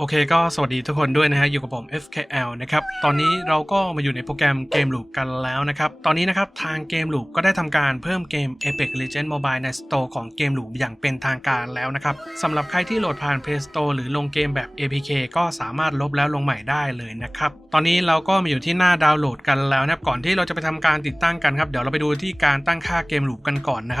โอเคก็สวัสดีทุกคนด้วยนะฮะอยู่กับผม FKL นะครับตอนนี้เราก็มาอยู่ในโปรแกรมเกมลูปกันแล้วนะครับตอนนี้นะครับทางเกมลูปก็ได้ทำการเพิ่มเกม Apex Legends Mobile ใน Store ของเกมลูปอย่างเป็นทางการแล้วนะครับสำหรับใครที่โหลดผ่าน Play Store หรือลงเกมแบบ APK ก็สามารถลบแล้วลงใหม่ได้เลยนะครับตอนนี้เราก็มาอยู่ที่หน้าดาวน์โหลดกันแล้วนะครับก่อนที่เราจะไปทำการติดตั้งกันครับเดี๋ยวเราไปดูที่การตั้งค่าเกมลูปกันก่อนนะค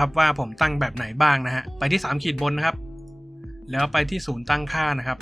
รับว่าผมตั้งแบบไหนบ้างนะฮะไปที่3ขีดบนนะครับแล้วไปที่ศูนย์ตั้งค่านะครับ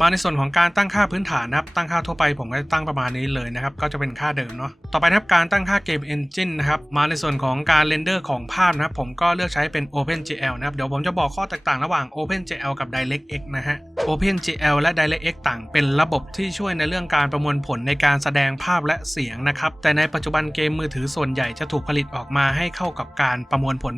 มาในส่วนของการตั้งค่าพื้นฐานนะครับ ตั้งค่าทั่วไปผมก็จะตั้งประมาณนี้เลยนะครับ ก็จะเป็นค่าเดิมเนาะ ต่อไปนะครับการตั้งค่าเกม Engine นะครับ มาในส่วนของการเรนเดอร์ของภาพนะครับ ผมก็เลือกใช้เป็น OpenGL นะครับ เดี๋ยวผมจะบอกข้อแตกต่างระหว่าง OpenGL กับ DirectX นะฮะ OpenGL และ DirectX ต่างเป็นระบบที่ช่วยในเรื่องการประมวลผลในการแสดงภาพและเสียงนะครับ แต่ในปัจจุบันเกมมือถือส่วนใหญ่จะถูกผลิตออกมาให้เข้ากับการประมวลผล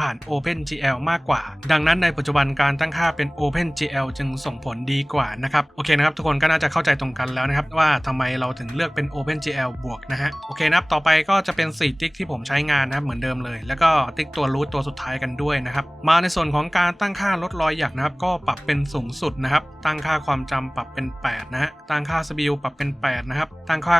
ผ่าน OpenGL มากกว่า ดังนั้นในปัจจุบันการตั้งค่าเป็น OpenGL จึงส่งผลดีกว่านะครับโอเคนะครับทุกคนก็น่าจะเข้าใจตรงกันแล้วนะครับว่าทำไมเราถึงเลือกเป็น OpenGL บวกนะฮะโอเคนะครับต่อไปก็จะเป็น 4 ติ๊กที่ผมใช้งานนะครับเหมือนเดิมเลย แล้วก็ติ๊กตัวรูทตัวสุดท้ายกันด้วยนะครับมาในส่วนของการตั้งค่าลดรอยหยักนะครับก็ปรับเป็นสูงสุดนะครับตั้งค่าความจำปรับเป็น 8 นะฮะตั้งค่า CPU ปรับเป็น 8 นะครับตั้งค่า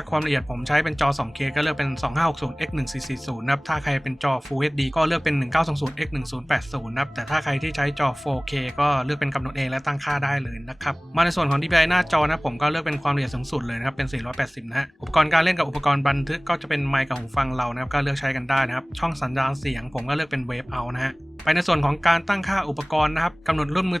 ความละเอียดผมใช้เป็นจอ 2K ก็เลือกเป็น 2560 x 1440นะครับถ้าใครเป็นจอ Full HD ก็เลือกเป็น 1920 x 1080นะครับแต่ถ้าใครที่ใช้จอ 4K ก็เลือกเป็นกำหนดเองและตั้งค่าได้เลยนะครับมาในส่วนของ DPI หน้าจอนะผมก็เลือกเป็นความละเอียดสูงสุดเลยนะครับเป็น 480 นะฮะอุปกรณ์การเล่นกับอุปกรณ์บันทึกก็จะเป็นไมค์กับหูฟังเรานะครับก็เลือกใช้กันได้นะครับช่องสัญญาณเสียง ผมก็เลือกเป็นเวฟเอานะฮะไปในส่วนของการตั้งค่าอุปกรณ์นะครับกำหนดรุ่นมือ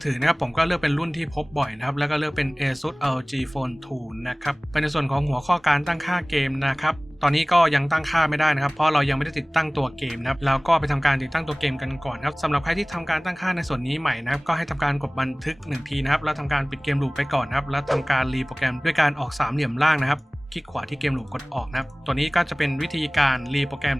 ถือนะครับผมก็เลือกเป็นรุ่นที่พบบ่อยนะครับแล้วก็เลือกเป็น ASUS ROG Phone 2นะครับไปในส่วนของหัวข้อการตั้งค่าเกมนะครับ ตอนนี้ก็ยังตั้งค่าไม่ได้นะครับ เพราะเรายังไม่ได้ติดตั้งตัวเกมนะครับเราก็ไปทำการติดตั้งตัวเกมกันก่อนครับสำหรับใครที่ทำการตั้งค่าในส่วนนี้ใหม่นะครับ ก็ให้ทำการกดบันทึก 1 ทีนะครับ แล้วทำการปิดเกมลูปไปก่อนนะครับ แล้วทำการรีโปรแกรมด้วยการออกสามเหลี่ยมล่างนะครับคลิกขวาที่เกมหลูกดออกนะครับ ตัวนี้ก็จะเป็นวิธีการรีโปรแกรม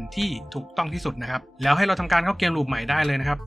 ที่ถูกต้องที่สุดนะครับ แล้วให้เราทำการเข้าเกมหลูปใหม่ได้เลยนะครับ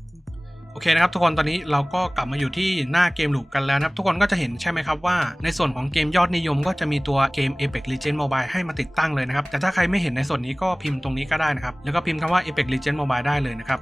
โอเคนะครับทุกคนตอนนี้เราก็กลับมาอยู่ที่หน้าเกมลูปกันแล้วนะครับ ทุกคนก็จะเห็นใช่ไหมครับว่า ในส่วนของเกมยอดนิยมก็จะมีตัวเกม Apex Legends Mobile ให้มาติดตั้งเลยนะครับ แต่ถ้าใครไม่เห็นในส่วนนี้ก็พิมพ์ตรงนี้ก็ได้นะครับ แล้วก็พิมพ์คำว่า Apex Legends Mobile ได้เลยนะครับ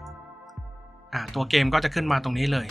อ่าตัวเกมก็จะขึ้นมาตรงนี้เลย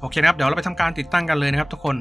โอเคนะครับเดี๋ยวเราไปทำการติดตั้งกันเลยนะครับ ทุกคน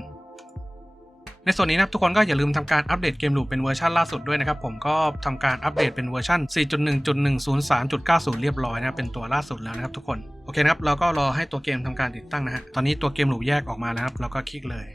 ในส่วนนี้นะครับทุกคนก็อย่าลืมทำการอัปเดตเกมลูปเป็นเวอร์ชันล่าสุดด้วยนะครับผมก็ทำการอัปเดตเป็นเวอร์ชัน4.1.103.90 เรียบร้อยนะเป็นตัวล่าสุดแล้วนะครับทุกคนโอเคนะครับเราก็รอให้ตัวเกมทำการติดตั้งนะฮะตอนนี้ตัวเกมลูปแยกออกมาแล้วครับเราก็คลิกเลย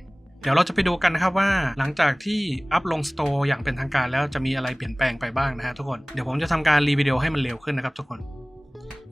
เดี๋ยวเราจะไปดูกันนะครับว่าหลังจากที่อัพลงสโตร์อย่างเป็นทางการแล้วจะมีอะไรเปลี่ยนแปลงไปบ้างนะฮะทุกคนเดี๋ยวผมจะทำการรีวิดีโอให้มันเร็วขึ้นนะครับทุกคน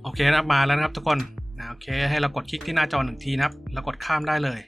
โอเคนะมาแล้วนะครับทุกคนนะโอเคให้เรากดคลิกที่หน้าจอหนึ่งทีนะครับแล้วกดข้ามได้เลย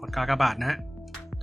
กดกากบาทนะฮะ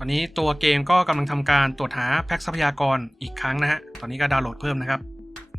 อนนี้ตัวเกมก็กำลังทำการตรวจหาแพ็กทรัพยากรอีกครั้งนะฮะ ตอนนี้ก็ดาวน์โหลดเพิ่มนะครับ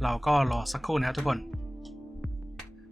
เราก็รอสักครู่นะครับทุกคน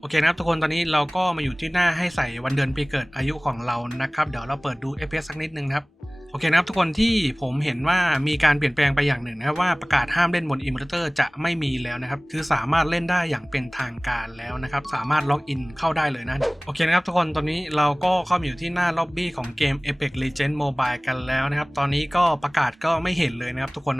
โอเคนะครับทุกคนตอนนี้เราก็มาอยู่ที่หน้าให้ใส่วันเดือนปีเกิดอายุของเรานะครับ เดี๋ยวเราเปิดดู FPS สักนิดนึงนะครับ โอเคนะครับทุกคนที่ผมเห็นว่ามีการเปลี่ยนแปลงไปอย่างหนึ่งนะครับว่าประกาศห้ามเล่นบนอิมูเลเตอร์จะไม่มีแล้วนะครับคือสามารถเล่นได้อย่างเป็นทางการแล้วนะครับสามารถล็อกอินเข้าได้เลยนะโอเคนะครับทุกคนตอนนี้เราก็เข้ามาอยู่ที่หน้าล็อบบี้ของเกม Apex Legends Mobile กันแล้วนะครับตอนนี้ก็ประกาศก็ไม่เห็นเลยนะครับทุกคน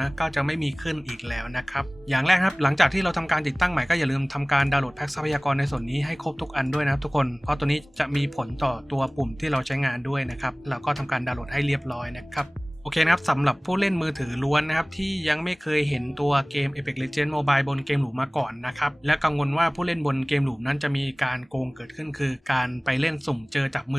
นะก็จะไม่มีขึ้นอีกแล้วนะครับอย่างแรกครับหลังจากที่เราทำการติดตั้งใหม่ก็อย่าลืมทำการดาวน์โหลดแพ็กทรัพยากรในส่วนนี้ให้ครบทุกอันด้วยนะครับทุกคนเพราะตัวนี้จะมีผลต่อตัวปุ่มที่เราใช้งานด้วยนะครับเราก็ทำการดาวน์โหลดให้เรียบร้อยนะครับโอเคนะครับสำหรับผู้เล่นมือถือล้วนนะครับที่ยังไม่เคยเห็นตัวเกม Apex Legends Mobile บนเกมหลูมาก่อนนะครับและกังวลว่าผู้เล่นบนเกมหลูนั้นจะมีการโกงเกิดขึ้นคือ การไปเล่นสุ่มเจอจากมื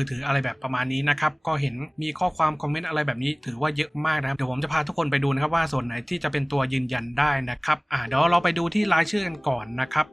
อถืออะไรแบบประมาณนี้นะครับก็เห็นมีข้อความคอมเมนต์อะไรแบบนี้ถือว่าเยอะมากนะครับเดี๋ยวผมจะพาทุกคนไปดูนะครับว่าส่วนไหนที่จะเป็นตัวยืนยันได้นะครับอ่าเดี๋ยวเราไปดูที่รายชื่อกันก่อนนะครับ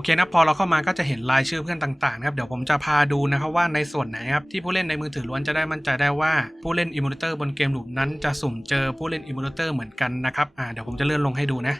อเคนะพอเราเข้ามาก็จะเห็นรายชื่อเพื่อนต่างๆนะครับเดี๋ยวผมจะพาดูนะครับว่าในส่วนไหนครับที่ผู้เล่นในมือถือล้วนจะได้มั่นใจได้ว่าผู้เล่นอิมูเลเตอร์บนเกมหลุมนั้นจะสุ่มเจอผู้เล่นอิมูเลเตอร์เหมือนกันนะครับอ่าเดี๋ยวผมจะเลื่อนลงให้ดูนะ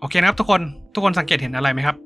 โอเคนะครับทุกคนทุกคนสังเกตเห็นอะไรไหมครับ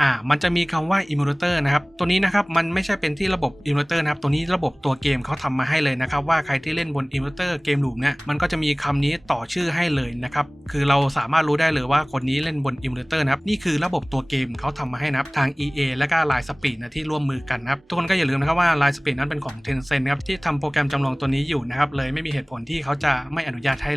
อ่ามันจะมีคำว่า emulator นะครับ ตัวนี้นะครับมันไม่ใช่เป็นที่ระบบ emulator นะครับ ตัวนี้ระบบตัวเกมเขาทำมาให้เลยนะครับ ว่าใครที่เล่นบน emulator เกมลูปเนี่ยมันก็จะมีคำนี้ต่อชื่อให้เลยนะครับ คือเราสามารถรู้ได้เลยว่าคนนี้เล่นบน emulator นะครับ นี่คือระบบตัวเกมเขาทำมาให้นะครับทาง EA และก็ Line Speed นะที่ร่วมมือกันนะครับ ทุกคนก็อย่าลืมนะครับว่า Line Speed นั้นเป็นของ Tencent นะครับที่ทำโปรแกรมจำลองตัวนี้อยู่นะครับเลยไม่มีเหตุผลที่เขาจะไม่อนุญาตให้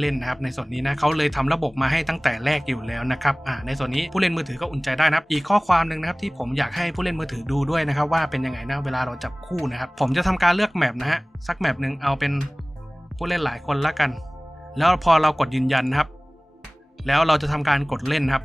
เล่นนะครับในส่วนนี้นะเขาเลยทำระบบมาให้ตั้งแต่แรกอยู่แล้วนะครับอ่าในส่วนนี้ผู้เล่นมือถือก็อุ่นใจได้นะครับอีกข้อความหนึ่งนะครับที่ผมอยากให้ผู้เล่นมือถือดูด้วยนะครับ ว่าเป็นยังไงนะเวลาเราจับคู่นะครับ ผมจะทำการเลือกแมปนะฮะสักแมปหนึ่งเอาเป็นผู้เล่นหลายคนละกัน แล้วพอเรากดยืนยันนะครับ แล้วเราจะทำการกดเล่นนะครับ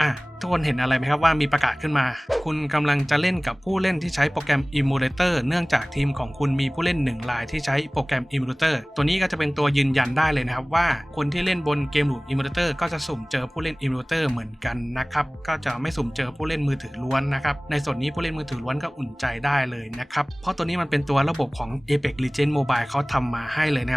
อะทุกคนเห็นอะไรไหมครับว่ามีประกาศขึ้นมา คุณกำลังจะเล่นกับผู้เล่นที่ใช้โปรแกรม Emulator เนื่องจากทีมของคุณมีผู้เล่น 1 รายที่ใช้โปรแกรม Emulator ตัวนี้ก็จะเป็นตัวยืนยันได้เลยนะครับว่าคนที่เล่นบนเกมหลูก Emulator ก็จะสุ่มเจอผู้เล่น Emulator เหมือนกันนะครับก็จะไม่สุ่มเจอผู้เล่นมือถือล้วนนะครับในส่วนนี้ผู้เล่นมือถือล้วนก็อุ่นใจได้เลยนะครับเพราะตัวนี้มันเป็นตัวระบบของ Apex Legends Mobile เขาทำมาให้เลยนะค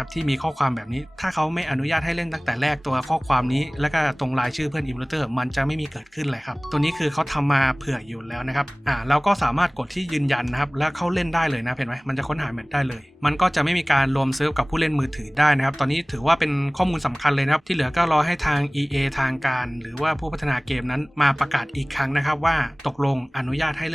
รับที่มีข้อความแบบนี้ ถ้าเขาไม่อนุญาตให้เล่นตั้งแต่แรกตัวข้อความนี้ แล้วก็ตรงรายชื่อเพื่อน Emulator มันจะไม่มีเกิดขึ้นเลครับ ตัวนี้คือเขาทำมาเผื่ออยู่แล้วนะครับ อ่าเราก็สามารถกดที่ยืนยันนะครับ แล้วเข้าเล่นได้เลยนะเห็นไหมมันจะค้นหาแมทได้เลย มันก็จะไม่มีการรวมเซิร์ฟกับผู้เล่นมือถือได้นะครับ ตอนนี้ถือว่าเป็นข้อมูลสำคัญเลยนะครับ ที่เหลือก็รอให้ทาง EA ทางการ หรือว่าผู้พัฒนาเกมนั้นมาประกาศอีกครั้งนะครับ ว่าตกลงอนุญาตให้เ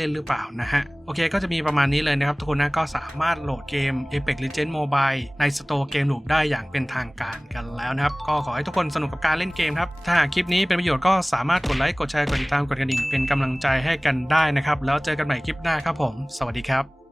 ล่นหรือเปล่านะฮะโอเคก็จะมีประมาณนี้เลยนะครับทุกคนนะก็สามารถโหลดเกม Apex Legends Mobile ในสโตร์เกมลูปได้อย่างเป็นทางการกันแล้วนะครับ ก็ขอให้ทุกคนสนุกกับการเล่นเกมครับถ้าหากคลิปนี้เป็นประโยชน์ก็สามารถกดไลค์กดแชร์กดติดตามกดกระดิ่งเป็นกำลังใจให้กันได้นะครับ แล้วเจอกันใหม่คลิปหน้าครับผม สวัสดีครับ